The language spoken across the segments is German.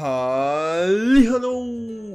Hallo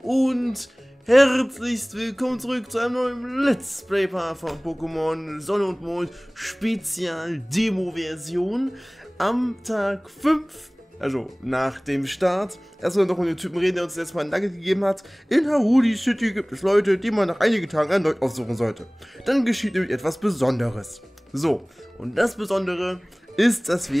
und herzlichst willkommen zurück zu einem neuen Let's Play Part von Pokémon Sonne und Mond Spezial Demo Version am Tag 5, also nach dem Start. Erstmal noch mit dem Typen reden, der uns jetzt mal ein Nugget gegeben hat. In Harudi City gibt es Leute, die man nach einigen Tagen erneut aufsuchen sollte. Dann geschieht nämlich etwas Besonderes. So, und das Besondere ist, dass wir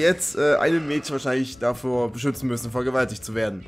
jetzt äh, einem Mädchen wahrscheinlich davor beschützen müssen, vergewaltigt zu werden.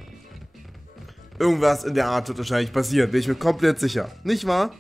Irgendwas in der Art wird wahrscheinlich passieren, bin ich mir komplett sicher. Nicht wahr?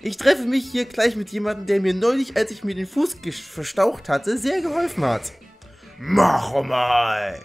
Ich treffe mich hier gleich mit jemandem, der mir neulich, als ich mir den Fuß verstaucht hatte, sehr geholfen hat. Mach mal!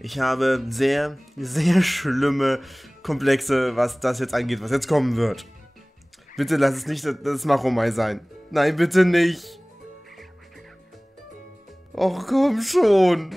Ich habe sehr, sehr schlimme Komplexe, was das jetzt angeht, was jetzt kommen wird. Bitte lass es nicht das Machomai sein. Nein, bitte nicht. Och, komm schon.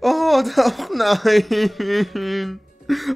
Oh, doch nein.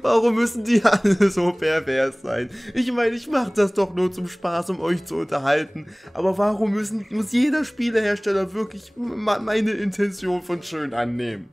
Warum müssen die alle so pervers sein? Ich meine, ich mache das doch nur zum Spaß, um euch zu unterhalten. Aber warum müssen, muss jeder Spielehersteller wirklich meine Intention von schön annehmen?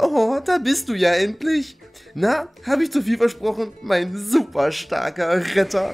Oh, da bist du ja endlich. Na, habe ich zu viel versprochen? Mein super starker Retter.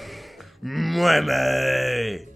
Memme.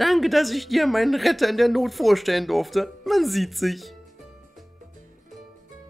Danke, dass ich dir meinen Retter in der Not vorstellen durfte. Man sieht sich.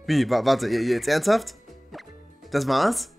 Wie, warte, jetzt ernsthaft? Das war's?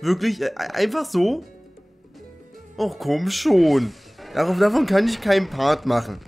Wirklich? Äh, einfach so? Och, komm schon. Darauf, davon kann ich keinen Part machen.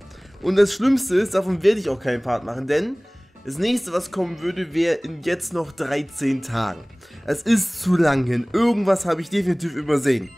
Und das Schlimmste ist, davon werde ich auch keinen Part machen, denn das nächste, was kommen würde, wäre in jetzt noch 13 Tagen. Es ist zu lang hin. Irgendwas habe ich definitiv übersehen.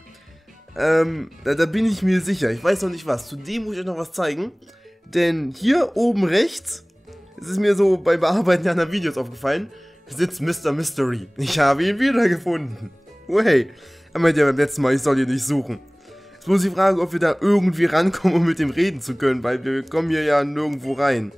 Ähm, da, da, bin ich mir sicher. Ich weiß noch nicht was. Zudem muss ich euch noch was zeigen. Denn hier oben rechts, es ist mir so beim Bearbeiten einer Videos aufgefallen, sitzt Mr. Mystery. Ich habe ihn wiedergefunden. Oh hey, er meinte ja beim letzten Mal, ich soll ihn nicht suchen. Jetzt muss ich fragen, ob wir da irgendwie rankommen, um mit ihm reden zu können, weil wir kommen hier ja nirgendwo rein.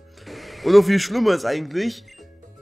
Und noch viel schlimmer ist eigentlich,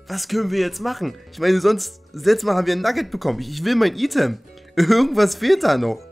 was können wir jetzt machen? Ich meine, sonst, das letzte Mal haben wir ein Nugget bekommen. Ich, ich will mein Item. Irgendwas fehlt da noch.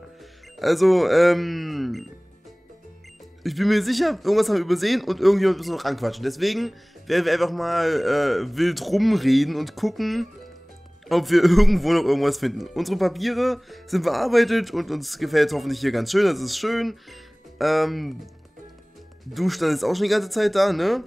Also, ähm... Ich bin mir sicher, irgendwas haben wir übersehen und irgendjemand muss noch anquatschen. Deswegen werden wir einfach mal äh, wild rumreden und gucken, ob wir irgendwo noch irgendwas finden. Unsere Papiere sind bearbeitet und uns gefällt es hoffentlich hier ganz schön. Das ist schön. Ähm, Duschstand ist auch schon die ganze Zeit da, ne?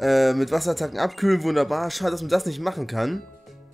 Äh, mit Wasserattacken abkühlen, wunderbar. Schade, dass man das nicht machen kann.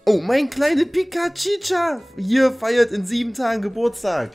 Oh, mein kleiner Pikachicha hier feiert in sieben Tagen Geburtstag.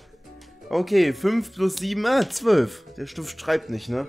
Okay, 5 plus 7, ah, 12. Der Stift schreibt nicht, ne?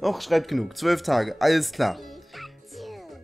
Och, schreibt genug. 12 Tage, alles klar.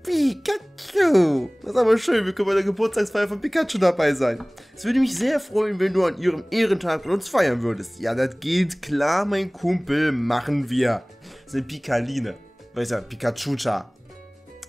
Pikachu! Das ist aber schön, wir können bei der Geburtstagsfeier von Pikachu dabei sein. Es würde mich sehr freuen, wenn du an ihrem Ehrentag mit uns feiern würdest. Ja, das geht klar, mein Kumpel, machen wir. Das ist eine Pikaline. Weiß ja, Pikachucha.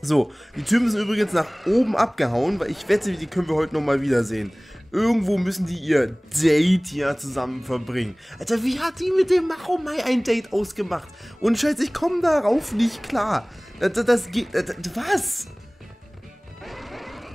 So, die Türen sind übrigens nach oben abgehauen, weil ich wette, die können wir heute nochmal wiedersehen. Irgendwo müssen die ihr Date ja zusammen verbringen. Alter, wie hat die mit dem Machomai ein Date ausgemacht? Und scheiße, ich komme darauf nicht klar. Das, das, geht... Das, was?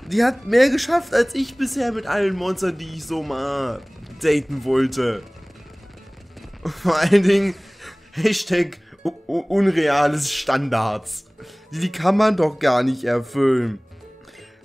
Die hat mehr geschafft als ich bisher mit allen Monstern, die ich so mal daten wollte. Vor allen Dingen Hashtag unreales Standards. Die kann man doch gar nicht erfüllen.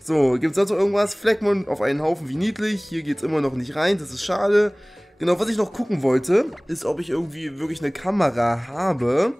So, gibt es dazu irgendwas? Fleckmund auf einen Haufen, wie niedlich. Hier geht es immer noch nicht rein, das ist schade. Genau, was ich noch gucken wollte, ist, ob ich irgendwie wirklich eine Kamera habe.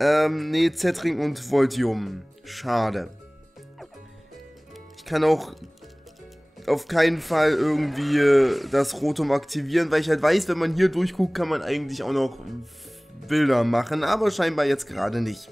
Ähm, nee, Zetring und Voltium. Schade. Ich kann auch auf keinen Fall irgendwie das Rotum aktivieren, weil ich halt weiß, wenn man hier durchguckt, kann man eigentlich auch noch Bilder machen, aber scheinbar jetzt gerade nicht.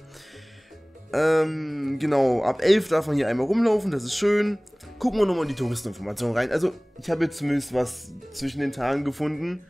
Ähm, genau, ab 11 darf man hier einmal rumlaufen, das ist schön. Gucken wir nochmal in die Touristeninformation rein. Also, ich habe jetzt zumindest was zwischen den Tagen gefunden.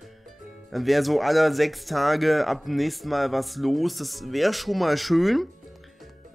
Dann wäre so alle sechs Tage ab dem nächsten Mal was los. Das wäre schon mal schön.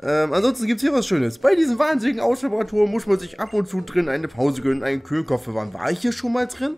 Ähm, ansonsten gibt es hier was Schönes. Bei diesen wahnsinnigen Austemperaturen muss man sich ab und zu drin eine Pause gönnen, einen Kühlkopf bewahren. War ich hier schon mal drin?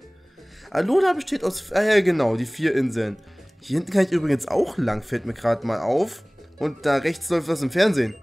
Alola besteht aus, ah ja genau, die vier Inseln. Hier hinten kann ich übrigens auch lang, fällt mir gerade mal auf. Und da rechts läuft was im Fernsehen.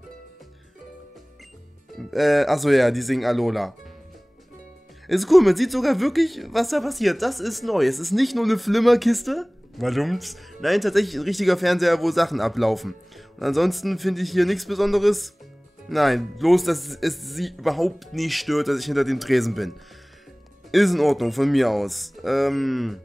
Äh, achso, ja, die singen Alola. Ist cool, man sieht sogar wirklich, was da passiert. Das ist neu. Es ist nicht nur eine Flimmerkiste, Wadums. Nein, tatsächlich ein richtiger Fernseher, wo Sachen ablaufen. Und ansonsten finde ich hier nichts Besonderes. Nein, bloß, dass es sie überhaupt nicht stört, dass ich hinter dem Tresen bin. Ist in Ordnung, von mir aus. Ähm,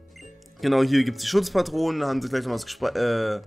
genau, hier gibt es die Schutzpatronen, haben sie gleich noch was äh,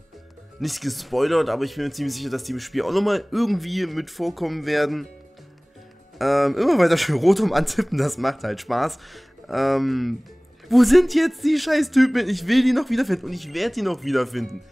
nicht gespoilert, aber ich bin mir ziemlich sicher, dass die im Spiel auch nochmal irgendwie mit vorkommen werden. Ähm, immer weiter schön rot um antippen, das macht halt Spaß. Ähm, wo sind jetzt die Scheiß-Typen? Ich will die noch wiederfinden und ich werde die noch wiederfinden.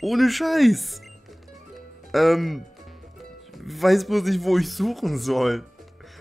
Ohne Scheiß. Ähm, weiß bloß nicht, wo ich suchen soll.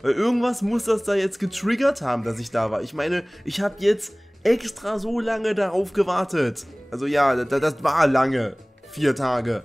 Weil irgendwas muss das da jetzt getriggert haben, dass ich da war. Ich meine, ich habe jetzt extra so lange darauf gewartet. Also ja, das, das war lange. Vier Tage.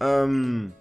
Ähm,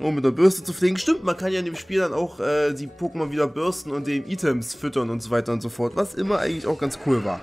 um mit der Bürste zu pflegen. Stimmt, man kann ja in dem Spiel dann auch äh, die Pokémon wieder bürsten und dem Items füttern und so weiter und so fort. Was immer eigentlich auch ganz cool war.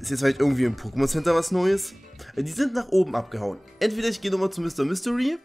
Ist jetzt vielleicht irgendwie im Pokémon Center was Neues? Äh, die sind nach oben abgehauen. Entweder ich gehe nochmal zu Mr. Mystery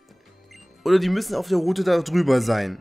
oder die müssen auf der Route da drüber sein.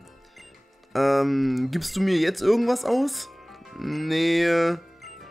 Ähm, gibst du mir jetzt irgendwas aus? Nee,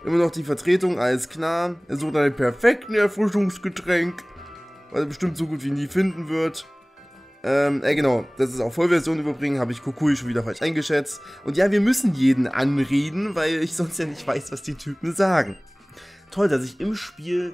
immer noch die Vertretung, alles klar. Er sucht einen perfekten Erfrischungsgetränk, was er bestimmt so gut wie nie finden wird. Ähm, äh, genau, das ist auch Vollversion überbringen, habe ich Kukui schon wieder falsch eingeschätzt. Und ja, wir müssen jeden anreden, weil ich sonst ja nicht weiß, was die Typen sagen. Toll, dass ich im Spiel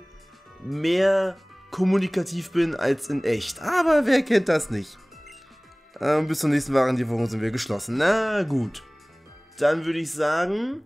mehr kommunikativ bin als in echt. Aber wer kennt das nicht? Ähm, bis zur nächsten Warenlieferung sind wir geschlossen. Na gut. Dann würde ich sagen,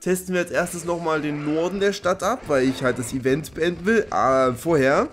testen wir als erstes nochmal den Norden der Stadt ab, weil ich halt das Event beenden will. Äh, vorher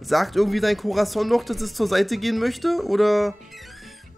Sagt irgendwie dein Corazon noch, dass es zur Seite gehen möchte? Oder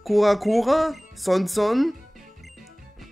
Cora Cora? Son Son?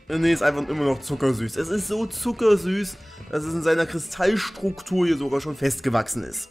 Ne, ist einfach immer noch zuckersüß. Es ist so zuckersüß, dass es in seiner Kristallstruktur hier sogar schon festgewachsen ist.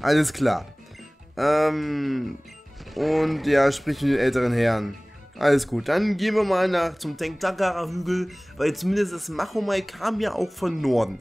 Alles klar. Ähm, und ja, sprich mit den älteren Herren. Alles gut, dann gehen wir mal nach zum Tenktakara Hügel, weil zumindest das Machomai kam ja auch von Norden.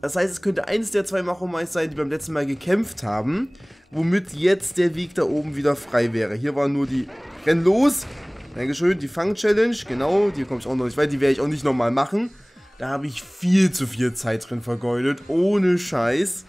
Das heißt, es könnte eines der zwei Machomais sein, die beim letzten Mal gekämpft haben womit jetzt der Weg da oben wieder frei wäre. Hier war nur die... Renn los! Dankeschön, die Fang-Challenge, genau, die komme ich auch noch nicht weit, die werde ich auch nicht nochmal machen. Da habe ich viel zu viel Zeit drin vergeudet, ohne Scheiß.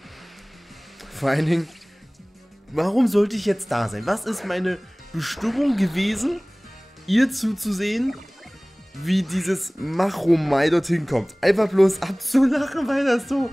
Vor allen Dingen, warum sollte ich jetzt da sein? Was ist meine Bestimmung gewesen, ihr zuzusehen, wie dieses Machomai dorthin kommt? Einfach bloß abzulachen, weil das so...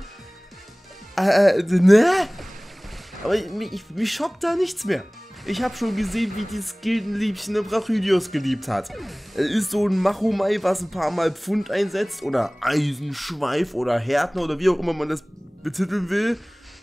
Äh, äh ne? Aber mich, mich schockt da nichts mehr. Ich habe schon gesehen, wie dieses Gildenliebchen Brachydios geliebt hat. Es ist so ein Machomai, was ein paar Mal Pfund einsetzt oder Eisenschweif oder Härtner oder wie auch immer man das betiteln will.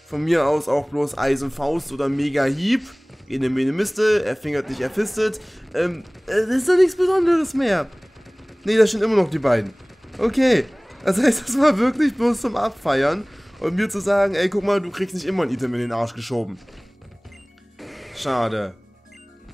Von mir aus auch bloß Eisenfaust oder Mega Hieb. Ene Mene Miste, er fingert nicht, er fistet. Ähm, das ist doch nichts Besonderes mehr. Ne, das sind immer noch die beiden. Okay, das heißt, das war wirklich bloß zum Abfeiern und mir zu sagen, ey, guck mal, du kriegst nicht immer ein Item in den Arsch geschoben. Schade.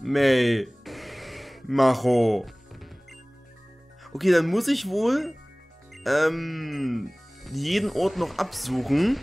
May. Macho. Okay, dann muss ich wohl ähm, jeden Ort noch absuchen,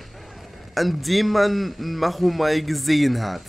an dem man Machomai gesehen hat.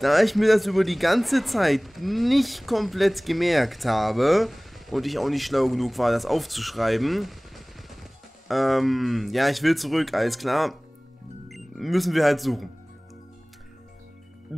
Da ich mir das über die ganze Zeit nicht komplett gemerkt habe und ich auch nicht schlau genug war, das aufzuschreiben, ähm, ja, ich will zurück, alles klar. Müssen wir halt suchen.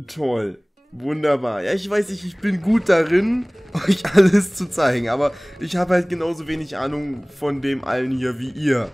Toll. Wunderbar. Ja, ich weiß nicht, ich bin gut darin, euch alles zu zeigen, aber ich habe halt genauso wenig Ahnung von dem allen hier wie ihr.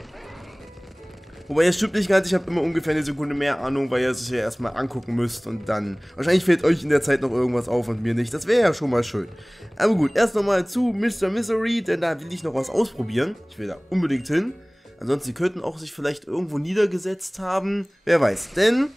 Wobei, es stimmt nicht ganz, ich habe immer ungefähr eine Sekunde mehr Ahnung, weil ihr es ja erstmal angucken müsst und dann... Wahrscheinlich fällt euch in der Zeit noch irgendwas auf und mir nicht. Das wäre ja schon mal schön. Aber gut, erst nochmal zu Mr. Misery, denn da will ich noch was ausprobieren. Ich will da unbedingt hin. Ansonsten, sie könnten auch sich vielleicht irgendwo niedergesetzt haben. Wer weiß. Denn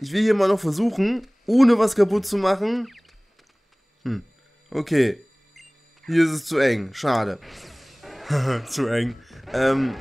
ich will hier mal noch versuchen, ohne was kaputt zu machen. Hm. Okay. Hier ist es zu eng. Schade. zu eng. Ähm,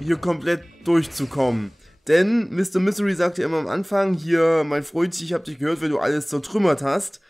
hier komplett durchzukommen. Denn Mr. Misery sagte immer am Anfang, hier, mein Freundchen, ich hab dich gehört, wenn du alles zertrümmert hast.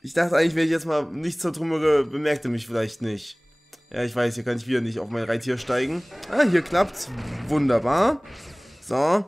Ich dachte eigentlich, wenn ich jetzt mal nichts zertrümmere, bemerkte mich vielleicht nicht. Ja, ich weiß, hier kann ich wieder nicht auf mein Reittier steigen. Ah, hier klappt's. Wunderbar. So.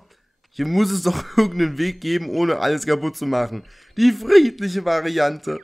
Hier muss es doch irgendeinen Weg geben, ohne alles kaputt zu machen. Die friedliche Variante.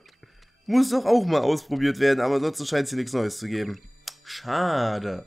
Muss doch auch mal ausprobiert werden, aber sonst scheint es hier nichts Neues zu geben. Schade.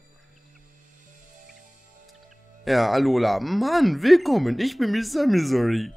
Ja, Alola. Mann, willkommen. Ich bin Mr. Misery.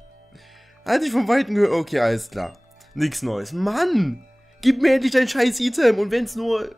Als ich von Weitem gehört... Okay, alles klar. Nix Neues. Mann! Gib mir endlich dein scheiß Item. Und wenn es nur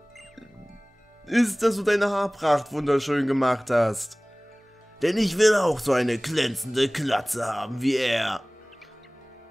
ist, dass du deine Haarpracht wunderschön gemacht hast. Denn ich will auch so eine glänzende Klatze haben wie er.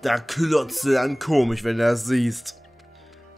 Da klotzt du dann komisch, wenn du das siehst.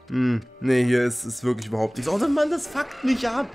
Hm, nee, hier ist, ist wirklich überhaupt nichts. Oh Mann, das fuckt mich ab.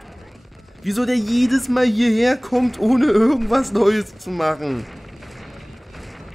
Wieso der jedes Mal hierher kommt, ohne irgendwas Neues zu machen.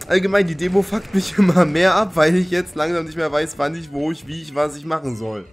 Allgemein, die Demo fuckt mich immer mehr ab, weil ich jetzt langsam nicht mehr weiß, wann ich, wo ich, wie ich, was ich machen soll.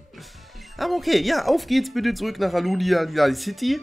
Aber okay, ja, auf geht's bitte zurück nach Alulia Lilali City.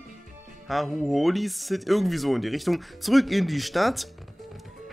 Hahu Holy City, irgendwie so in die Richtung. Zurück in die Stadt.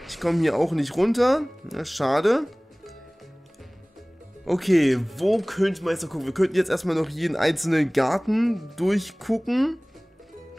Ich komme hier auch nicht runter. Na, schade. Okay, wo könnte noch gucken? Wir könnten jetzt erstmal noch jeden einzelnen Garten durchgucken.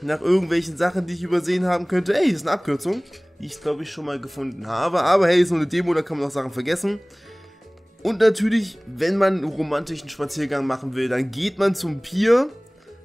Nach irgendwelchen Sachen, die ich übersehen haben könnte. Ey, ist eine Abkürzung, die ich glaube ich schon mal gefunden habe. Aber hey, ist nur eine Demo, da kann man noch Sachen vergessen. Und natürlich, wenn man einen romantischen Spaziergang machen will, dann geht man zum Pier.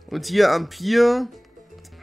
Und hier am Pier,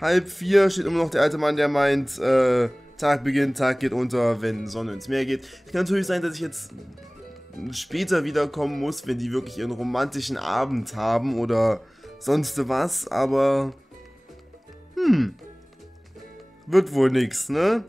halb vier, steht immer noch der alte Mann, der meint, äh, Tag beginnt, Tag geht unter, wenn Sonne ins Meer geht. Es kann natürlich sein, dass ich jetzt später wiederkommen muss, wenn die wirklich ihren romantischen Abend haben oder sonst was, aber hm, wird wohl nix, ne?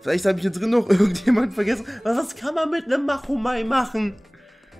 Vielleicht habe ich hier drin noch irgendjemand vergessen. Was kann man mit einem Machomai machen?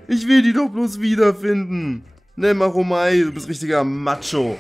Ich will die doch bloß wiederfinden. Ne, Machomai, du bist richtiger Macho.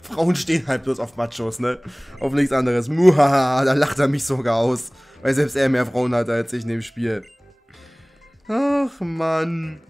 Frauen stehen halt bloß auf Machos, ne? Auf nichts anderes. Muhaha, da lacht er mich sogar aus. Weil selbst er mehr Frauen hat als ich in dem Spiel. Ach, Mann.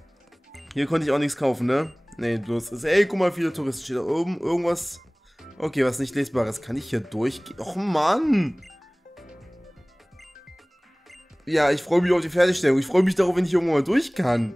Hier konnte ich auch nichts kaufen, ne? Ne, bloß. Ey, guck mal, viele Touristen steht da oben. Irgendwas. Okay, was nicht lesbares. Kann ich hier durchgehen? Och, Mann. Ja, ich freue mich auf die Fertigstellung. Ich freue mich darauf, wenn ich irgendwann mal durch kann.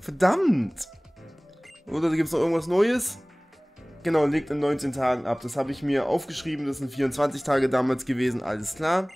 Verdammt. Oder gibt es noch irgendwas Neues? Genau, legt in 19 Tagen ab. Das habe ich mir aufgeschrieben. Das sind 24 Tage damals gewesen. Alles klar.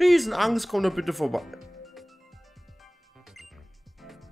Riesenangst, komm da bitte vorbei.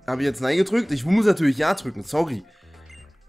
Habe ich jetzt Nein gedrückt? Ich muss natürlich Ja drücken, sorry.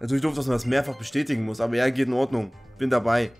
Natürlich doof, dass man das mehrfach bestätigen muss, aber ja, geht in Ordnung. Bin dabei.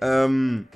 Ähm,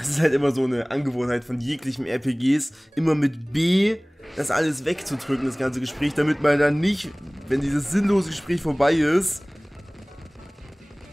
es ist halt immer so eine Angewohnheit von jeglichen RPGs, immer mit B das alles wegzudrücken, das ganze Gespräch, damit man dann nicht, wenn dieses sinnlose Gespräch vorbei ist,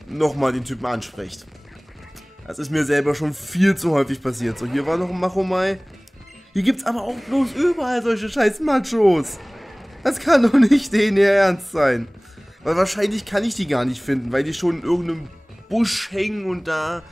nochmal den Typen anspricht. Das ist mir selber schon viel zu häufig passiert. So, hier war noch ein Machomai. Hier gibt's aber auch bloß überall solche scheiß Machos. Das kann doch nicht denen ihr Ernst sein. Weil wahrscheinlich kann ich die gar nicht finden, weil die schon in irgendeinem Busch hängen und da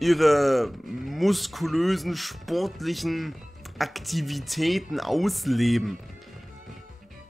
ihre muskulösen, sportlichen Aktivitäten ausleben.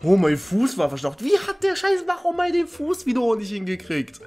Oh, mein Fuß war verstaucht. Wie hat der scheiß Wachomai den Fuß wieder nicht hingekriegt?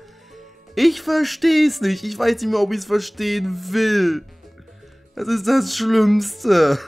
Ich versteh's nicht. Ich weiß nicht mehr, ob ich es verstehen will. Das ist das Schlimmste.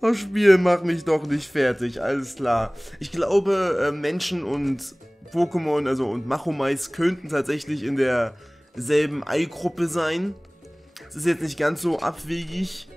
Das Spiel macht mich doch nicht fertig, alles klar. Ich glaube, äh, Menschen und Pokémon, also und Machomais könnten tatsächlich in der selben Ei-Gruppe sein. Es ist jetzt nicht ganz so abwegig.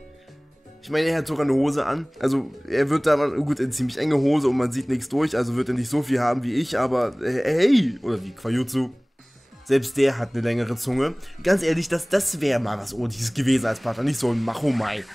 Ich meine, er hat sogar eine Hose an. Also, er wird da, gut, eine ziemlich enge Hose und man sieht nichts durch, also wird er nicht so viel haben wie ich, aber äh, hey, oder wie Quajutsu. Selbst der hat eine längere Zunge. Ganz ehrlich, das, das wäre mal was Ordentliches gewesen als Partner, nicht so ein Machomai.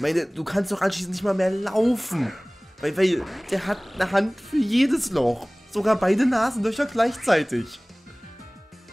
Meine, du kannst doch anschließend nicht mal mehr laufen. Weil, weil der hat eine Hand für jedes Loch. Sogar beide Nasenlöcher gleichzeitig.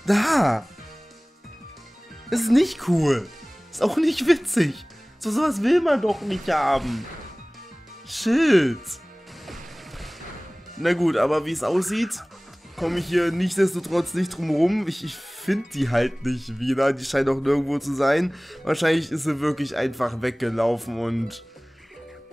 Da! Das ist nicht cool. Ist auch nicht witzig. So sowas will man doch nicht haben. Schild. Na gut, aber wie es aussieht, komme ich hier nichtsdestotrotz nicht drum rum. Ich, ich finde die halt nicht wieder. Die scheint auch nirgendwo zu sein. Wahrscheinlich ist sie wirklich einfach weggelaufen und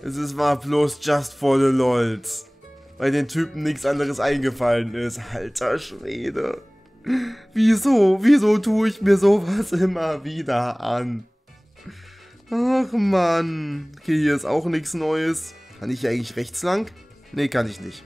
es ist, war bloß just for the lols. Weil den Typen nichts anderes eingefallen ist. Alter Schwede. Wieso? Wieso tue ich mir sowas immer wieder an? Ach man. Okay, hier ist auch nichts Neues. Kann ich hier eigentlich rechts lang? Ne, kann ich nicht.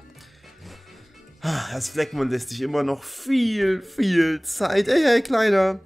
Das Fleckmann lässt sich immer noch viel, viel Zeit. Ey, ey, Kleiner.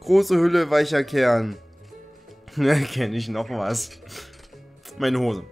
Große Hülle, weicher Kern. Ne, kenne ich noch was. Meine Hose.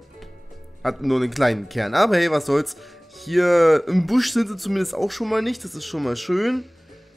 Hat nur einen kleinen Kern. Aber hey, was soll's. Hier im Busch sind sie zumindest auch schon mal nicht. Das ist schon mal schön.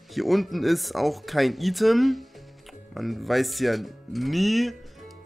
Hier unten ist auch kein Item. Man weiß ja nie.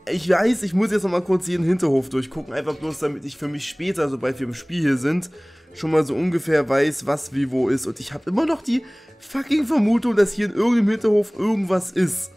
Ich weiß, ich muss jetzt nochmal kurz jeden Hinterhof durchgucken, einfach bloß damit ich für mich später, sobald wir im Spiel hier sind, schon mal so ungefähr weiß, was wie wo ist. Und ich habe immer noch die fucking Vermutung, dass hier in irgendeinem Hinterhof irgendwas ist.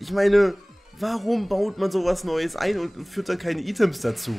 Ich meine, warum baut man sowas Neues ein und führt dann keine Items dazu?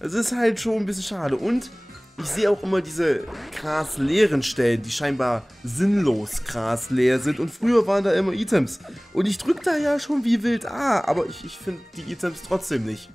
Es ist halt schon ein bisschen schade. Und ich sehe auch immer diese krass leeren Stellen, die scheinbar sinnlos krass leer sind. Und früher waren da immer Items. Und ich drücke da ja schon wie wild A, aber ich, ich finde die Items trotzdem nicht.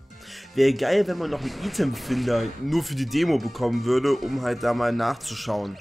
Wäre geil, wenn man noch einen Itemfinder nur für die Demo bekommen würde, um halt da mal nachzuschauen.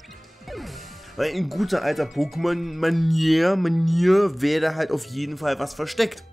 Weil in guter alter Pokémon-Manier, Manier, wäre halt auf jeden Fall was versteckt.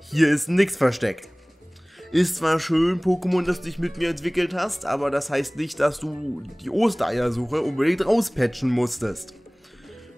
Hier ist nichts versteckt. Ist zwar schön, Pokémon, dass du dich mit mir entwickelt hast, aber das heißt nicht, dass du die Ostereiersuche unbedingt rauspatchen musstest.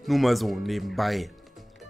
Nur mal so, nebenbei.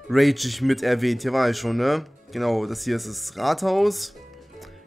Rage ich mit erwähnt, hier war ich schon, ne? Genau, das hier ist das Rathaus.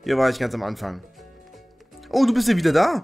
Hier war ich ganz am Anfang. Oh, du bist ja wieder da.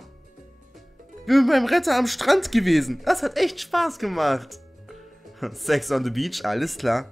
Ich bin mit meinem Retter am Strand gewesen. Das hat echt Spaß gemacht. Sex on the Beach, alles klar.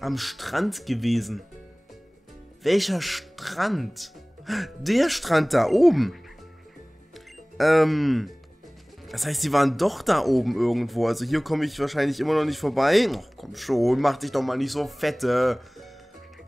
Am Strand gewesen. Welcher Strand? Der Strand da oben. Ähm, das heißt, sie waren doch da oben irgendwo. Also hier komme ich wahrscheinlich immer noch nicht vorbei. Ach, komm schon, mach dich doch mal nicht so fette.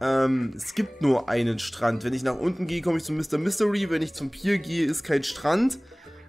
Ähm, es gibt nur einen Strand. Wenn ich nach unten gehe, komme ich zum Mr. Mystery. Wenn ich zum Pier gehe, ist kein Strand.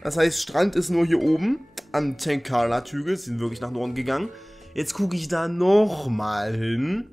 Das heißt, Strand ist nur hier oben am Tenkala-Tügel. Sie sind wirklich nach Norden gegangen. Jetzt gucke ich da nochmal hin.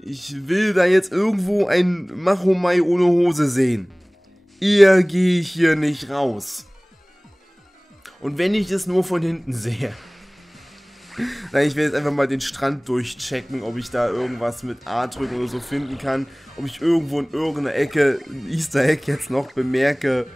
Ich will da jetzt irgendwo ein Machomai ohne Hose sehen. Eher gehe ich hier nicht raus. Und wenn ich es nur von hinten sehe. Nein, ich will jetzt einfach mal den Strand durchchecken, ob ich da irgendwas mit A drücken oder so finden kann. Ob ich irgendwo in irgendeiner Ecke ein Easter Egg jetzt noch bemerke.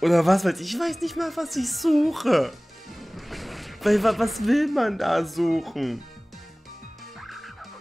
Oder was weiß ich. Ich weiß nicht mal, was ich suche. Weil, was will man da suchen?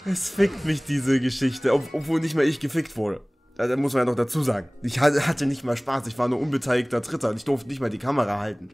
Es fickt mich, diese Geschichte. Ob, obwohl nicht mal ich gefickt wurde. Da muss man ja noch dazu sagen. Ich hatte nicht mal Spaß. Ich war nur unbeteiligter Dritter. Und ich durfte nicht mal die Kamera halten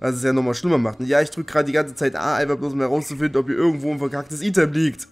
was es ja nochmal schlimmer macht. Und ja, ich drücke gerade die ganze Zeit A, einfach bloß um herauszufinden, ob hier irgendwo ein verkacktes Item liegt.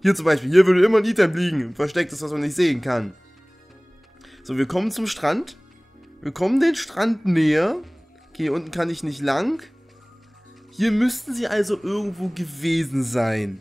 Hier zum Beispiel, hier würde immer ein Item liegen, verstecktes, was man nicht sehen kann. So, wir kommen zum Strand. Wir kommen den Strand näher. Okay, hier unten kann ich nicht lang. Hier müssten sie also irgendwo gewesen sein.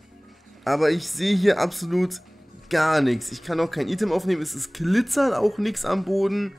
Aber ich sehe hier absolut gar nichts. Ich kann auch kein Item aufnehmen. Es ist glitzert auch nichts am Boden.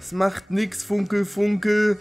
Es macht nichts, Funkel, Funkel.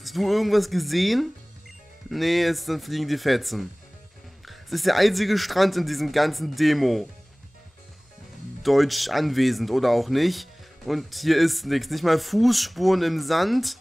Hast du irgendwas gesehen? Nee, jetzt dann fliegen die Fetzen. Es ist der einzige Strand in diesem ganzen Demo. Deutsch anwesend oder auch nicht. Und hier ist nichts. Nicht mal Fußspuren im Sand.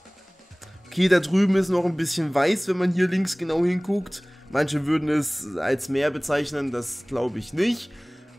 Okay, da drüben ist noch ein bisschen weiß, wenn man hier links genau hinguckt. Manche würden es als Meer bezeichnen, das glaube ich nicht.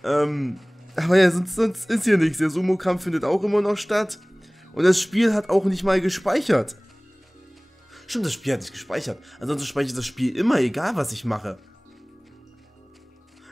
Ähm, aber ja, sonst, sonst ist hier nichts. Der Sumo-Kampf findet auch immer noch statt. Und das Spiel hat auch nicht mal gespeichert. Stimmt, das Spiel hat nicht gespeichert. Ansonsten speichere ich das Spiel immer, egal was ich mache.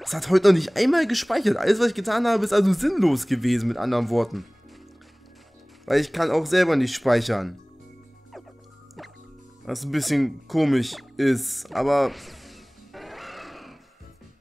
Es hat heute noch nicht einmal gespeichert. Alles, was ich getan habe, ist also sinnlos gewesen, mit anderen Worten. Weil ich kann auch selber nicht speichern. Was ein bisschen komisch ist, aber...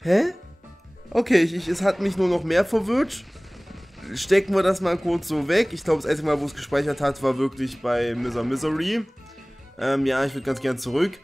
Hä? Okay, ich, ich, es hat mich nur noch mehr verwirrt. Stecken wir das mal kurz so weg. Ich glaube, das einzige Mal, wo es gespeichert hat, war wirklich bei Mr. Misery. Ähm, ja, ich würde ganz gern zurück.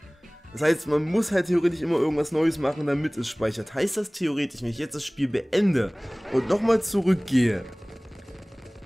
Das heißt, man muss halt theoretisch immer irgendwas Neues machen, damit es speichert. Heißt das theoretisch, wenn ich jetzt das Spiel beende und nochmal zurückgehe,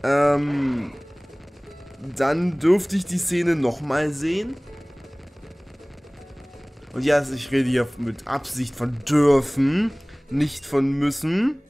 ähm, dann dürfte ich die Szene nochmal sehen? Und ja, ich rede hier mit Absicht von dürfen, nicht von müssen.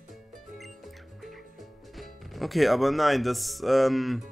Okay, aber nein, das, ähm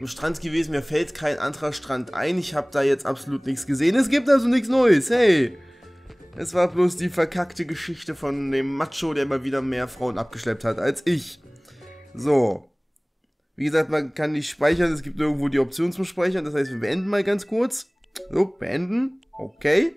am Strand gewesen, mir fällt kein anderer Strand ein. Ich habe da jetzt absolut nichts gesehen. Es gibt also nichts Neues, hey! Es war bloß die verkackte Geschichte von dem Macho, der immer wieder mehr Frauen abgeschleppt hat als ich. So. Wie gesagt, man kann nicht speichern, es gibt irgendwo die Option zum Speichern. Das heißt, wir beenden mal ganz kurz. So, beenden. Okay.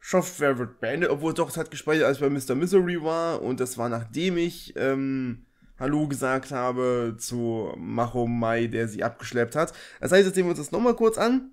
Software wird beendet, obwohl doch, es hat gespeichert, als bei Mr. Misery war. Und das war nachdem ich ähm, Hallo gesagt habe zu Macho Mai, der sie abgeschleppt hat. Das heißt, jetzt sehen wir uns das nochmal kurz an.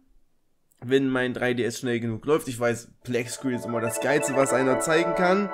wenn mein 3DS schnell genug läuft. Ich weiß, Black Screen ist immer das Geilste, was einer zeigen kann.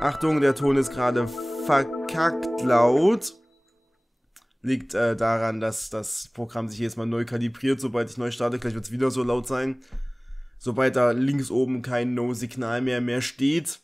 Achtung, der Ton ist gerade verkackt laut. Liegt äh, daran, dass das Programm sich jedes Mal neu kalibriert, sobald ich neu starte. Gleich wird es wieder so laut sein. Sobald da links oben kein No-Signal mehr, mehr steht,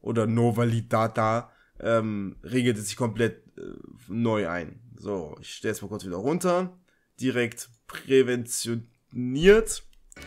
oder No Validata, ähm, regelt es sich komplett äh, neu ein. So, ich stelle es mal kurz wieder runter. Direkt präventioniert.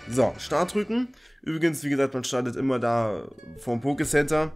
So, Start drücken. Übrigens, wie gesagt, man startet immer da vom Pokécenter.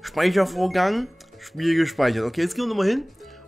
Speichervorgang. Spiel gespeichert. Okay, jetzt gehen wir nochmal hin.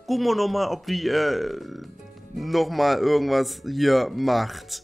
Gucken wir nochmal, ob die äh, nochmal irgendwas hier macht.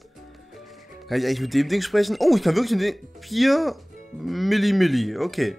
Kann ich eigentlich mit dem Ding sprechen? Oh, ich kann wirklich mit dem... Hier... Milli Milli. Okay.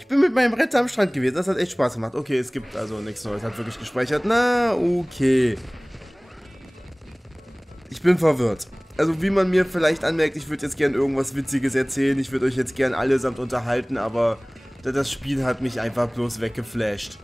Ich bin mit meinem Retter am Strand gewesen. Das hat echt Spaß gemacht. Okay, es gibt also nichts Neues. Hat wirklich gespeichert. Na, okay. Ich bin verwirrt. Also wie man mir vielleicht anmerkt, ich würde jetzt gern irgendwas Witziges erzählen. Ich würde euch jetzt gern allesamt unterhalten, aber das Spiel hat mich einfach bloß weggeflasht.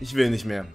Ich will nicht mehr.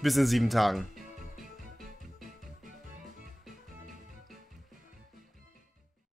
Bis in sieben Tagen.